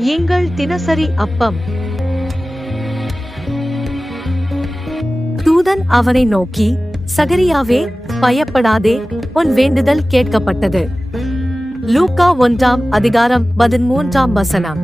எங்கள் தினசரி அப்பம். தூதன் அவனை நோக்கி சகரியாவே பயப்படாதே உன் வேண்டுதல் கேட்கப்பட்டது. லூக்கா ஒன்றாம் அதிகாரம் பதிமூன்றாம் வசனம்.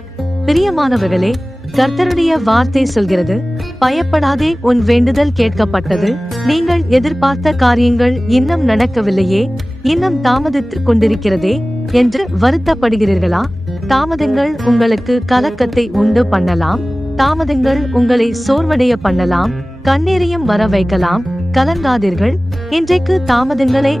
பிரியமானவர்களே கர்த்தருடைய வார்த்தை சொல்கிறது பயப்படாதே உன் வேண்டுதல் கேட்கப்பட்டது. நீங்கள் எதிர்பார்த்த காரியங்கள் இன்னும் நடக்கவில்லையே இன்னும் தாமதித்துக் கொண்டிருக்கிறதே என்று வருத்தப்படுகிறீர்களா? தாமதங்கள் உங்களுக்கு கலக்கத்தை உண்டு பண்ணலாம். தாமதங்கள் உங்களை சோர்வடைய பண்ணலாம். கண்ணீரையும் வர வைக்கலாம். கலங்காதீர்கள். இன்றைக்கு தாமதங்களை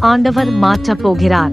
ஆண்டவர் மாற்றப் போகிறார்.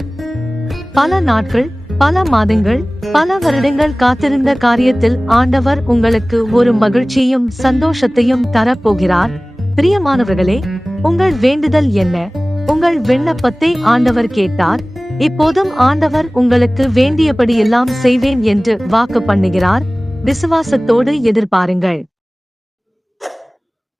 பல நாட்கள் பல மாதங்கள் பல வருடங்கள் காத்திருந்த காரியத்தில் ஆண்டவர் உங்களுக்கு ஒரு மகிழ்ச்சியும் சந்தோஷத்தையும் தரப்போகிறார் பிரியமானவர்களே உங்கள் வேண்டுதல் என்ன? உங்கள் விண்ணப்பத்தை ஆண்டவர் கேட்டார். இப்போதும் ஆண்டவர் உங்களுக்கு வேண்டியபடி எல்லாம் செய்வேன் என்று வாக்கு பண்ணுகிறார். விசுவாசத்தோடு எதிர்பாருங்கள்.